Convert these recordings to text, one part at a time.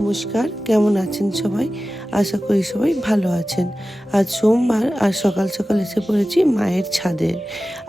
নমস্কার, কেমন আছেন সবাই? আশা করি সবাই ভালো আছেন। আজ সোমবার আর সকাল সকাল এসে পড়েছি মায়ের ছাদের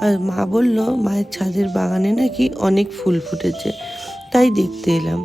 আর মা বলল, মায়ের ছাদের বাগানে নাকি অনেক ফুল ফুটেছে। তাই দেখতে এলাম।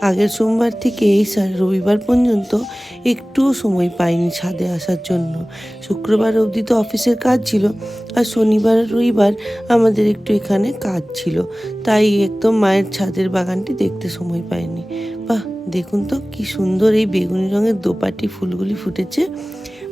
আগের সোমবার থেকে এই রবিবার পর্যন্ত একটুও সময় পাইনি ছাদে আসার জন্য। শুক্রবার অবধি তো অফিসের কাজ ছিল আর শনিবার, রবিবার আমাদের একটু এখানে কাজ ছিল। তাই একদম মায়ের ছাদের বাগানটি দেখতে সময় পাইনি। বাহ, দেখুন তো কি সুন্দর এই বেগুনি রঙের দোপাটি ফুলগুলি ফুটেছে।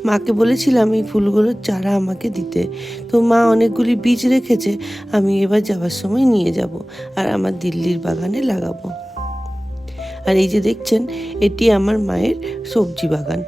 মাকে বলেছিলাম এই ফুলগুলোর চারা আমাকে দিতে। তো মা অনেকগুলি বীজ রেখেছে, আমি এবার যাবার সময় নিয়ে যাব আর আমার দিল্লির বাগানে লাগাবো। আর এই যে দেখছেন, এটি আমার মায়ের সবজি বাগান।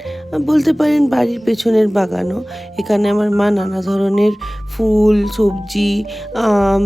বলতে পারেন বাড়ির পেছনের বাগানও। এখানে আমার মা নানা ধরনের ফুল, সবজি, আম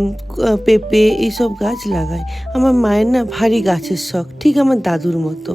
পেঁপে এইসব গাছ লাগায়। আমার মায়ের না ভারী গাছের শখ, ঠিক আমার দাদুর মতো।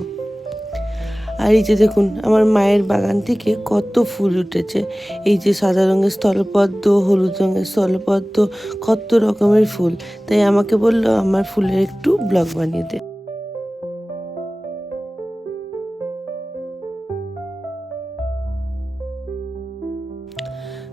আর এই যে দেখুন, আমার মায়ের বাগান থেকে কত ফুল উঠেছে। এই যে সাদা রঙের স্থলপদ্ম, হলুদ রঙের স্থলপদ্ম, কত রকমের ফুল। তাই আমাকে বলল, আমার ফুলের একটু ব্লগ বানিয়ে দে।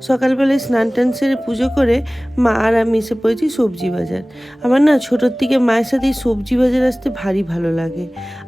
সকালবেলায় স্নান টান সেরে পুজো করে মা আর আমি এসে পড়েছি সবজি বাজার। আমার না ছোটোর থেকে মায়ের সাথে সবজি বাজার আসতে ভারী ভালো লাগে।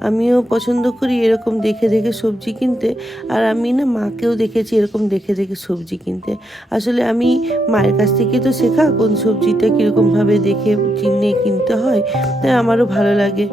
আমিও পছন্দ করি এরকম দেখে দেখে সবজি কিনতে আর আমি না মাকেও দেখেছি এরকম দেখে দেখে সবজি কিনতে। আসলে আমি মায়ের কাছ থেকে তো শেখা কোন সবজিটা কীরকমভাবে দেখে চিনে কিনতে হয়, তাই আমারও ভালো লাগে।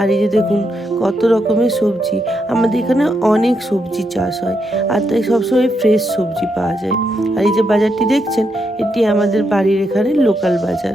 আর এই যে দেখুন কত রকমের সবজি, আমাদের এখানে অনেক সবজি চাষ হয়, আর তাই সবসময় ফ্রেশ সবজি পাওয়া যায়। আর এই যে বাজারটি দেখছেন, এটি আমাদের বাড়ির এখানে লোকাল বাজার।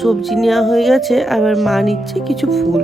সবজি নেওয়া হয়ে গেছে, আবার মা নিচ্ছে কিছু ফুল।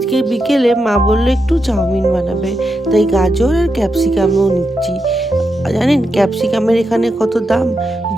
আজকে বিকেলে মা বলল, একটু চাউমিন বানাবে। তাই গাজর আর ক্যাপসিকামও নিচ্ছি। জানেন, ক্যাপসিকামের এখানে কত দাম?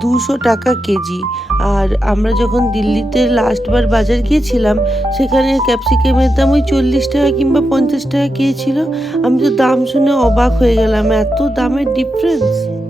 দুশো টাকা কেজি। আর আমরা যখন দিল্লিতে লাস্টবার বাজার গিয়েছিলাম, সেখানে ক্যাপসিকামের দাম ওই চল্লিশ টাকা কিংবা পঞ্চাশ টাকা কেজি ছিল। আমি তো দাম শুনে অবাক হয়ে গেলাম, এত দামের ডিফারেন্স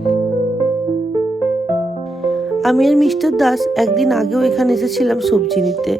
আমি আর মিস্টার দাস একদিন আগেও এখানে এসেছিলাম সবজি নিতে।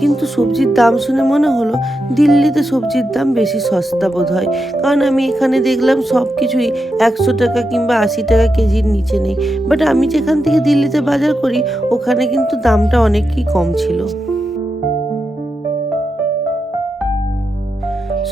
কিন্তু সবজির দাম শুনে মনে হলো দিল্লিতে সবজির দাম বেশি সস্তা বোধ হয় কারণ আমি এখানে দেখলাম সব কিছুই একশো টাকা কিংবা আশি টাকা কেজির নিচে নেই। বাট আমি যেখান থেকে দিল্লিতে বাজার করি, ওখানে কিন্তু দামটা অনেকই কম ছিল।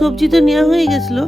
সবজি তো নেওয়া হয়ে গেছিল।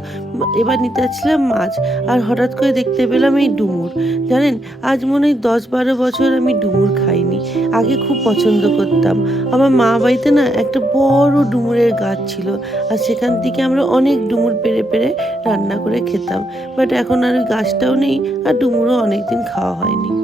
এবার নিতে যাচ্ছিলাম মাছ, আর হঠাৎ করে দেখতে পেলাম এই ডুমুর। জানেন, আজ মনে হয় দশ বারো বছর আমি ডুমুর খাইনি। আগে খুব পছন্দ করতাম। আমার মা বাড়িতে না একটা বড় ডুমুরের গাছ ছিল, আর সেখান থেকে আমরা অনেক ডুমুর পেরে পেরে রান্না করে খেতাম। বাট এখন আর গাছটাও নেই, আর ডুমুরও অনেকদিন খাওয়া হয়নি।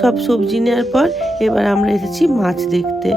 সব সবজি নেওয়ার পর এবার আমরা এসেছি মাছ দেখতে।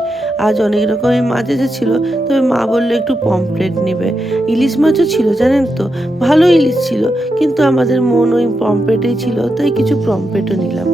আজ অনেক রকমের মাছ এসেছিল, তবে মা বলল একটু পমফ্রেট নেবে। ইলিশ মাছও ছিল, জানেন তো? ভালো ইলিশ ছিল, কিন্তু আমাদের মন ওই পমফ্রেটেই ছিল, তাই কিছু পমফ্রেটও নিলাম।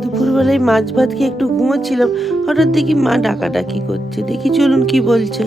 দুপুরবেলায় মাছ ভাত খেয়ে একটু ঘুমোচ্ছিলাম, হঠাৎ দেখি মা ডাকাডাকি করছে। দেখি চলুন কি বলছে।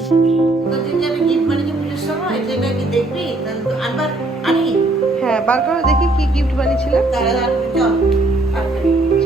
হ্যাঁ বার করে দেখি কি গিফট বানিয়েছিলাম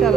চল।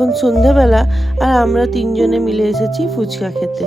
এখন সন্ধ্যাবেলা আর আমরা তিনজনে মিলে এসেছি ফুচকা খেতে।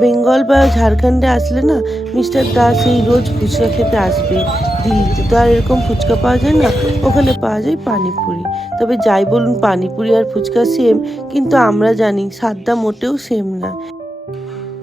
বেঙ্গল বা ঝাড়খণ্ডে আসলে না, মিস্টার দাস এই রোজ ফুচকা খেতে আসবে। দিল্লিতে তো আর এরকম ফুচকা পাওয়া যায় না, ওখানে পাওয়া যায় পানিপুরি। তবে যাই বলুন, পানিপুরি আর ফুচকা সেম কিন্তু আমরা জানি স্বাদটা মোটেও সেম না।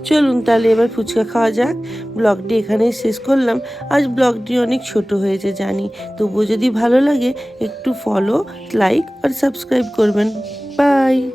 চলুন তাহলে এবার ফুচকা খাওয়া যাক। ব্লগটি এখানেই শেষ করলাম। আজ ব্লগটি অনেক ছোট হয়েছে জানি। তবুও যদি ভালো লাগে, একটু ফলো লাইক আর সাবস্ক্রাইব করবেন। Bye!